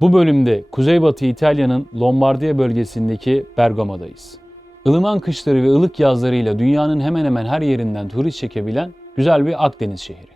Bu bölümde Kuzeybatı İtalya'nın Lombardiya bölgesindeki Bergama'dayız. Ilıman kışları ve ılık yazlarıyla dünyanın hemen hemen her yerinden turist çekebilen güzel bir Akdeniz şehri.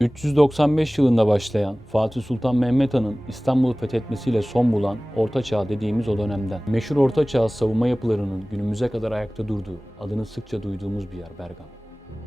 395 yılında başlayan Fatih Sultan Mehmet Han'ın İstanbul'u fethetmesiyle son bulan Orta Çağ dediğimiz o dönemden meşhur Orta Çağ savunma yapılarının günümüze kadar ayakta durduğu, adını sıkça duyduğumuz bir yer Bergama.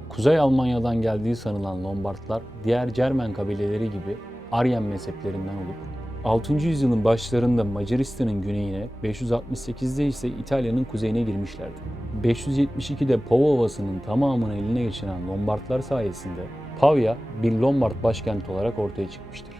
Kuzey Almanya'dan geldiği sanılan Lombardlar diğer Cermen kabileleri gibi Aryan mezheplerinden olup 6. yüzyılın başlarında Macaristan'ın güneyine, 568'de ise İtalya'nın kuzeyine girmişlerdi. 572'de Pau Ovası'nın tamamını eline geçiren Lombardlar sayesinde Pavia bir Lombard başkenti olarak ortaya çıkmıştır.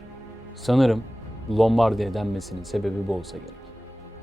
Sanırım Lombardiya denmesinin sebebi bu olsa gerek.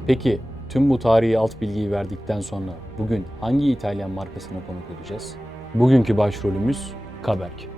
Peki tüm bu tarihi alt bilgiyi verdikten sonra bugün hangi İtalyan markasına konuk olacağız? Bugünkü başrolümüz Kaberk.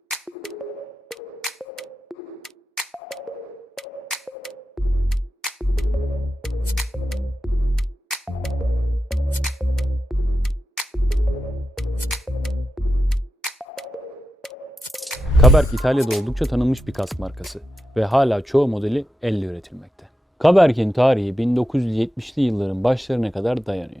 Kaberk İtalya'da oldukça tanınmış bir kask markası ve hala çoğu modeli elle üretilmekte. Kaberk'in tarihi 1970'li yılların başlarına kadar dayanıyor.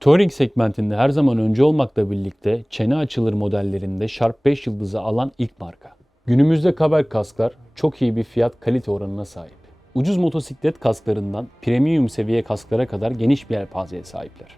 Touring segmentinde her zaman önce olmakla birlikte çene açılır modellerinde Sharp 5 yıldızı alan ilk marka. Günümüzde Kaberk kasklar çok iyi bir fiyat kalite oranına sahip. Ucuz motosiklet kasklarından premium seviye kasklara kadar geniş bir yelpazeye sahipler.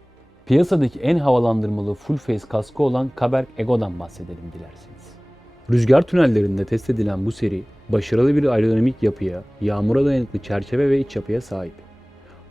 Piyasadaki en havalandırmalı full face kaskı olan Kaberk Ego'dan bahsedelim dilerseniz. Rüzgar tünellerinde test edilen bu seri başarılı bir aerodinamik yapıya, yağmura dayanıklı çerçeve ve iç yapıya sahip.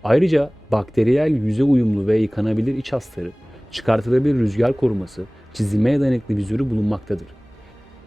Ayrıca bakteriyel yüze uyumlu ve yıkanabilir iç astarı, çıkartılabilir rüzgar koruması, çizilmeye dayanıklı vizörü bulunmaktadır.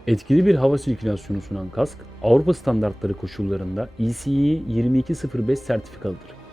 Etkili bir hava sirkülasyonu sunan kask, Avrupa standartları koşullarında E ECE 2205 sertifikalıdır.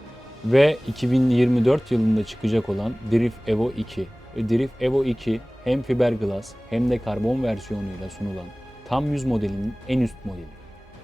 Ve 2024 yılında çıkacak olan Drift Evo 2 ve Drift Evo 2 hem fiberglass hem de karbon versiyonuyla sunulan tam yüz modelinin en üst modeli.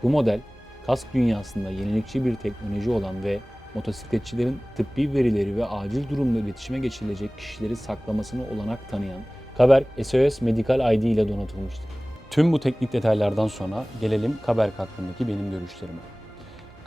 Bu model kask dünyasında yenilikçi bir teknoloji olan ve motosikletçilerin tıbbi verileri ve acil durumda iletişime geçilecek kişileri saklamasını olanak tanıyan Kaberk SOS Medical ID ile donatılmıştır. Tüm bu teknik detaylardan sonra gelelim Kaberk hakkındaki benim görüşlerime.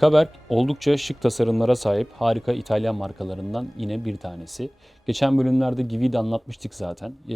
Kaberk oldukça şık tasarımlara sahip harika İtalyan markalarından yine bir tanesi. Geçen bölümlerde Givi'yi de anlatmıştık zaten. Ee,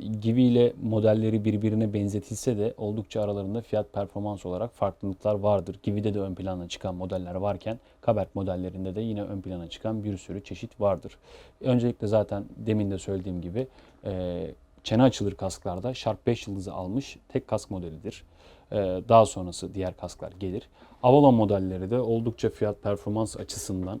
Givi ile modelleri birbirine benzetilse de oldukça aralarında fiyat performans olarak farklılıklar vardır. Givi'de de ön plana çıkan modeller varken Kaberk modellerinde de yine ön plana çıkan bir sürü çeşit vardır. Öncelikle zaten demin de söylediğim gibi e, çene açılır kasklarda Sharp 5 yıldızı almış tek kask modelidir. Ee, Daha sonrası diğer kasklar gelir. Avalon modelleri de oldukça fiyat performans açısından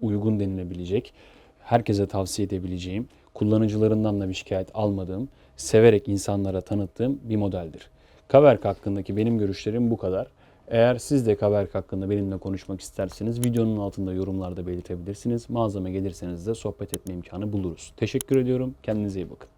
uygun denilebilecek, herkese tavsiye edebileceğim, kullanıcılarından da bir şikayet almadığım, severek insanlara tanıttığım bir modeldir. Kaverk hakkındaki benim görüşlerim bu kadar. Eğer siz de Kaverk hakkında benimle konuşmak isterseniz videonun altında yorumlarda belirtebilirsiniz. Mağazama gelirseniz de sohbet etme imkanı buluruz. Teşekkür ediyorum. Kendinize iyi bakın.